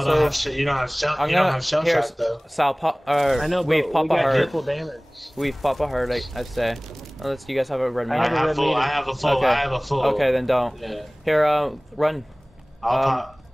Y'all so don't have shit. You don't have shell. I'm you gonna don't have shell here's shock though. Sal pop. Uh, I know, we but pop we a got triple damage. We pop a heart. I, I'd say. Unless you guys have a red I I have a have red full. meter. I have a full. Okay. I have a full. Okay, then don't. Yeah. Here, uh, run. I'll Um, pop.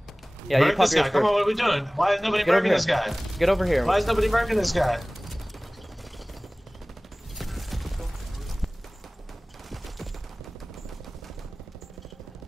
Yeah, you pop this guy. Come on, what are we doing? Why is nobody Get over murking this guy? Get over here. Why is nobody murking this guy?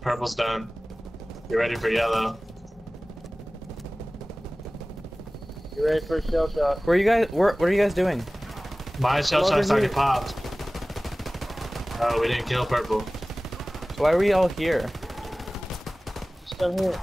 Purple's done. You ready for yellow? You ready for a shell shock? Where are you guys? Where, what are you guys doing? My shell shot shock's already here. popped. Oh, we didn't kill purple. Why are we all here? Just come here.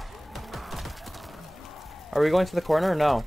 Are we going to the corner or no?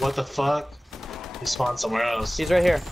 What the fuck? He spawned somewhere else. He's right here.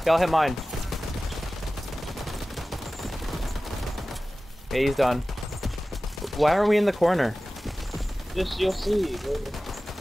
Okay, I'll hit mine. Okay, he's done. Why are we in the corner? Just you'll see.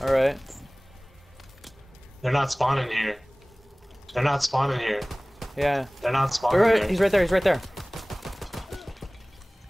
Alright. They're not spawning here. They're not spawning here. Yeah. They're not spawning Alright, here. he's right there, he's right there.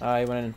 Ah, he went in.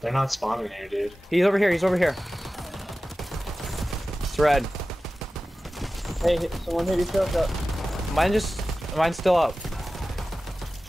They're not spawning here, dude. He's over here, he's over here. It's red. Hey, hit, someone hit your shell shot. Mine just, mine's still up.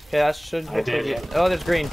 Okay, that should. I did. hopefully be- Oh, there's green.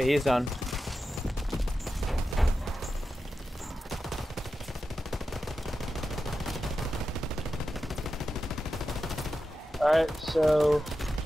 Okay, he's done. Alright, so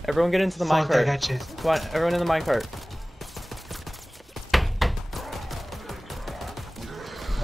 Everyone get into the Fuck, I minecart. got you. Come on, everyone in the minecart.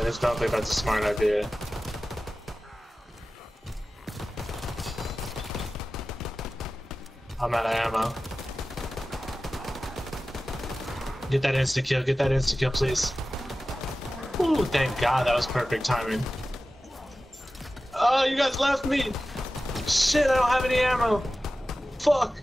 I just don't think that's a smart idea. I'm out of ammo. Get that insta kill, get that insta kill, please. Ooh, thank God, that was perfect timing. Oh, you guys left me! Shit, I don't have any ammo! Fuck!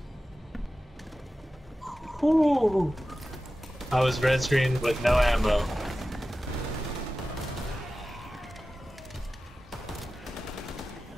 Ooh. I was red screen with no ammo.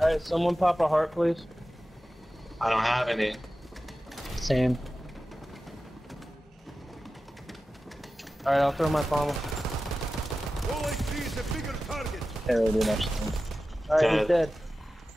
alright, someone pop a heart, please. I don't have any. Same. Alright, I'll throw my pommel. All I see is a bigger target. Can't really do much. Alright, Dead. he's dead.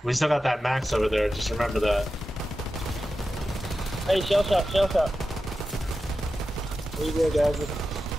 We still got that max over there, just remember that. Hey, shell shot, shell shot. Where you go, guys?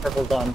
Purple's done.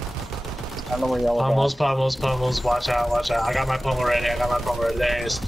I don't know where y'all are. Pummels, pummels, pummels, watch out, watch out. I got my pummel ready, I got my pummel ready. There he is.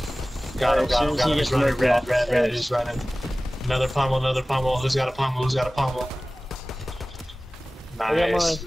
Got him, got him, got him. He's running red, red, red. He's running. Another pummel, another pummel. Who's got a pummel? Who's got a pummel? I got Nice.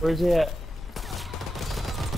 Mine. Where's he at?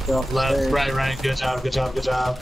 Left, right, right. Good job, good job, good job.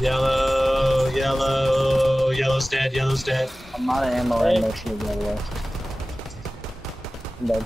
Yellow, yellow, yellow's dead, yellow's dead. I'm out of ammo Hey. and no shield, by the way. I'm dead.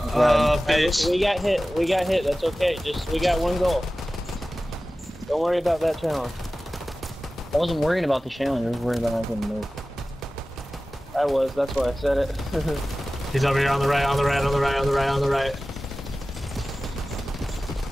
I'm. Uh, bitch. we got hit. We got hit. That's okay. Just we got one goal. Don't worry about that challenge. I wasn't worried about the challenge, I was worried about not getting moved. I was. That's why I said it. He's over here on the right, on the right, on the right, on the right, on the right.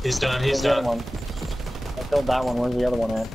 He's done, he's done. one? I killed that one, where's the other one at?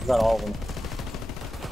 Is that all of them?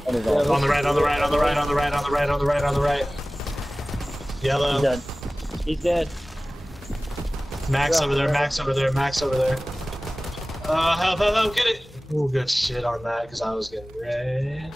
That is all of On the right, on the right, on the right, on the right, on the right, on the right, on the right. Yellow. He's dead. He's dead. Max Yeah, over there. Max over there, Max over there. Uh, help, help, help, get it! Ooh, good shit on that, because I was getting red.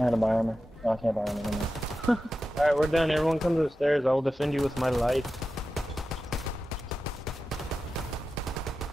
I had to buy armor. No, I can't buy armor anymore. All right, we're done. Everyone come to the stairs. I will defend you with my life.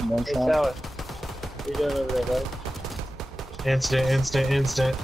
One Hey, shot. Salad. What you doing over there, buddy? Instant, instant, instant.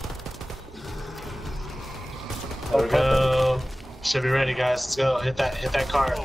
There we go. Should be ready, guys. Let's go. Hit that, hit that car.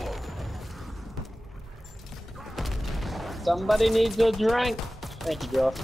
Somebody needs a drink. Thank you, Josh.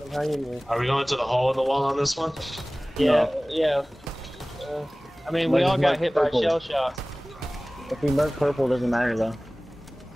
Somehow you knew. Are we going to the hole in the wall on this one? Yeah, yeah. Uh, I mean, we Like all got Mike hit by Purple. shell shot. If we mark purple, it doesn't matter though.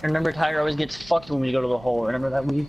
Remember, Tiger always gets fucked when we go to the hole. Remember that we?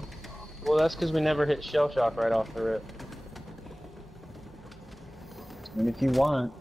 Well, that's because we never hit shell shock right off the rip. And if you want.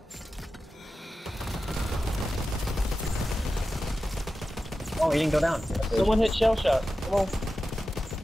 Oh, he didn't go down. Someone hit shell shot. Come on.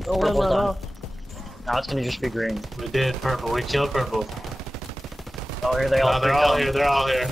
Don't let Now it's gonna just be green. We did purple. We killed purple. Oh, here they all Oh, they're all come. here. They're all here.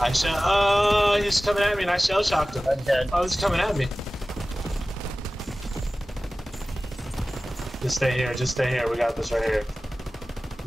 I shell. Oh, he's coming at me, and I shell shocked him. Red's dead. Oh, he's coming at me. Just stay here. Just stay here. We got this right here.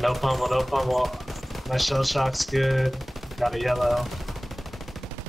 No pummel. No pummel. My shell shock's good. Got a yellow.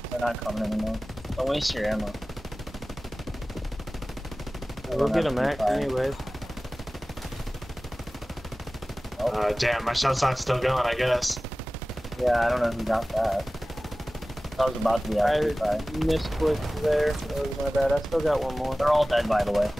They're not coming anymore. Don't waste your ammo. We'll get a max anyways. Uh, damn, my shell shock's still going. I guess. Yeah, I don't know who got that. I was about to be I actually fine. misclicked there. That was my bad. I still got one more. They're all dead, by the way.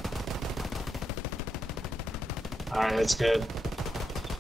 All right, that's good.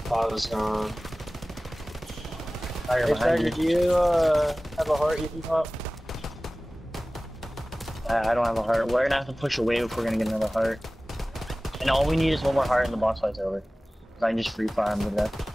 Father's gone. Tiger Hey, Tiger, you. do you uh, have a heart you can pop? I I don't have a heart. We're gonna have to push away if we're gonna get another heart. And all we need is one more heart and the boss fight's over. 'Cause I can just free fire him to death.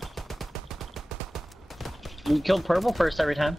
We killed purple first every time.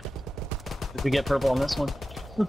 If we get purple on this one.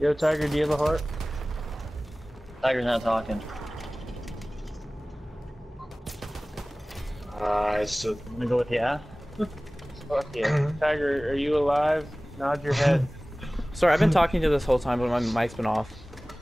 Yo, Tiger, do you have a heart? Tiger's not talking. Uh, it's still. I'm gonna go with yeah. Fuck yeah. Tiger, are you alive? Nod your head. Sorry, I've been talking to you this whole time, but my mic's been off.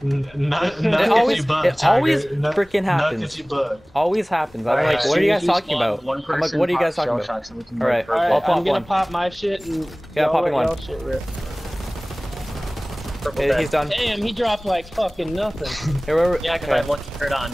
N- Not, It not always- you bug, it Tiger. always Not- freaking happens. if you bug. Always happens. I'm Alright, like, what are you guys As soon as we talking spawn, about? one I'm like, what are you guys talking about? shock, so All right, I'll pop I'm gonna one. pop my shit and Yeah, y'all popping let one. y'all Shit rip. Purple Okay, dead. he's done. Damn, he dropped like fucking nothing. Here, we're, we're- Yeah, because I have lucky shirt on.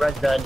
Red's dead.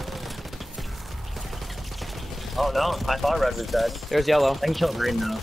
Oh no, I thought red was dead. There's yellow. I can kill green now.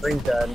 Green's dead.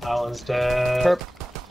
That one's dead. Perp.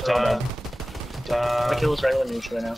Done. I Done. kill this regular niche right now.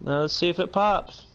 Now let's see if it pops.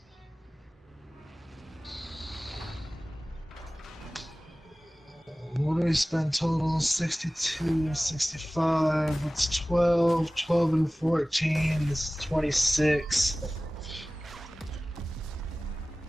What do we spend total? 62, 65. It's 12. 12 and 14 this is 26.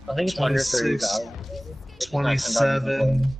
I think it's under 26. 30,000. 27.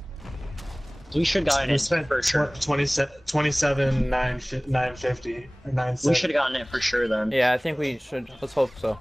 We should got We it spent for sure. tw- 27, 27 9, 950. Or 970. We should have gotten it for sure then. Yeah, I think we should. Let's hope so.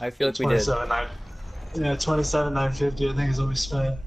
I feel like we did. 27, 9, yeah, 27, 950, I think is what we spent.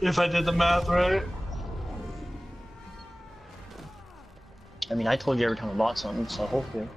If I did the math right. I mean, I told you every time I bought something, so hopefully.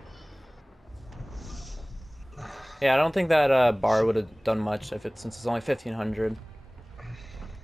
Yeah, I don't think that uh, bar would have done much if it since it's only 1500.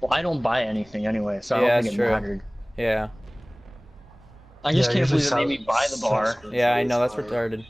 Well, I don't buy anything anyway, so I Yeah, don't think it true. mattered. Yeah. I just Yeah, can't usually believe it made me buy the bar. South- Yeah, I know that's South- retarded.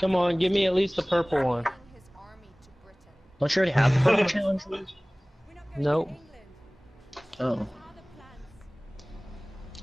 Come on, give me at least the purple one. his army to Britain. Don't you already have the purple challenge? Liz? Nope. Oh.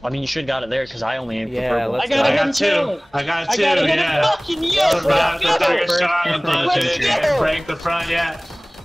I mean, you should have got it there because I only aimed Yeah, for purple. let's I got I a got two. talent. I got I two, got a yeah. fucking yes, Let's let's go. go! shot and Let's punch it. go. Break the front, yeah.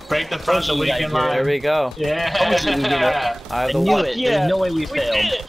Break the front, of the you guys weekend did. There we go. Yeah. Told you we did it. I I have the knew one. it. Yeah. There's no way we We failed. did it!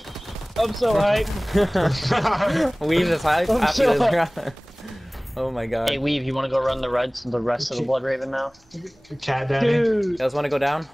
I'm so hyped. Weave is high. I'm happy so- as- oh my god. Hey, Weave, you want to go run the reds the rest of the Blood Raven now? Cat daddy. Dude. You guys want to go down?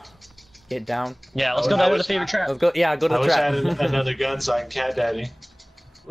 Get down. Yeah, let's I go down I to the favorite trap. Let's go. Yeah, go to I the wish I had an- another gun so I can cat daddy.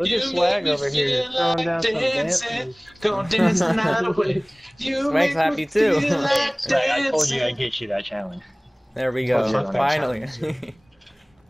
Look You at Swag over here throwing like down some dancing. dancing. Gonna dance the night away. You Swag's make happy too. like Right, I told you I'd get you that challenge. there we go. Oh, Finally.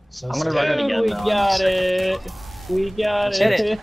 So I'm gonna run it Dude, again, we though, got it. We got Hit it.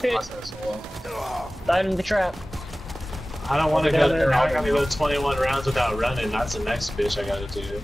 Dive into the trap. I don't want to go. there. I'm gonna go 21 rounds without running. That's the next bitch I gotta do.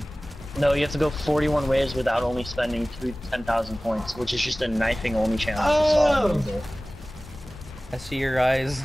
No, you have to go 41 ways without only spending two- 10,000 points, which is just a knifing only challenge. That's all I'm gonna do. I see your eyes.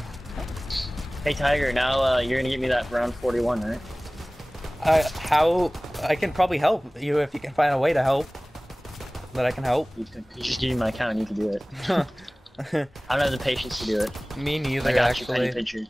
Hey Tiger, now uh, you're gonna get me that round 41, right? Uh, how I can probably help you if you can find a way to help. That I can help. You, can, you just give me my account and you can do it. I don't have the patience to do it. Me neither, I got you, actually. Pincher.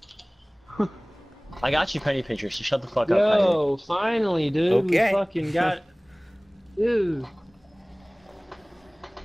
I got you, Penny Pincher, so shut the fuck up, Tiger. Yo, finally, dude. Okay. We fucking got. Dude,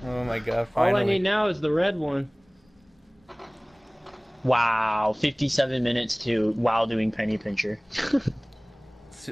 Oh my god! Finally. all I need now is the red one. Wow, 57 minutes to while doing Penny Pincher.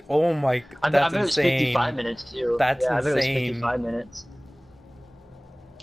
Oh my. I, I That's bet it was insane. 55 minutes too. That's yeah, I bet it was 55 minutes.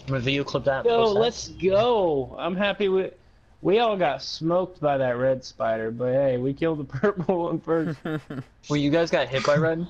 I'm gonna video clip that. and Yo, let's go. I'm happy with. We all got smoked by that red spider, but hey, we killed the purple one first. Well, you guys got hit by red?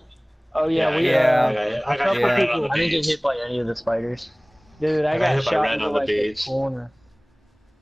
Oh yeah, we yeah. I got, I got Couple hit by red people- on the I didn't get hit by any of the spiders. uh, dude, I, I got got, shot red into on the like the beach. corner.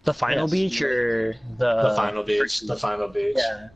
The final Yes. beach or the The final beach. The final beach. Yeah.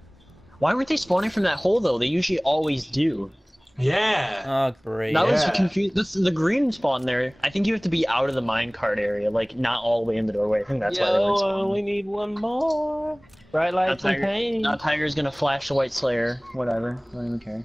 Why weren't they spawning from that hole though? They usually always do. Yeah. Oh, great. That was Yeah. confused. This the green spawn there. I think you have to be out of the minecart area, like not all the way in the doorway. I think that's why they Yo, weren't I spawning. only need one more. Bright Now, lights and Tiger, pain. now Tiger's gonna flash the white slayer. Whatever. I don't even care.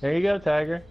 There you go, Tiger.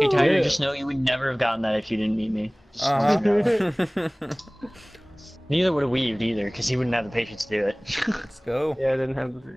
Hey Tiger, Yeah. just know you would never have gotten that if you didn't meet me. Uh-huh. Want you to know. Neither would have weaved either, because he wouldn't have the patience to do it. Let's go. Yeah, I didn't have the.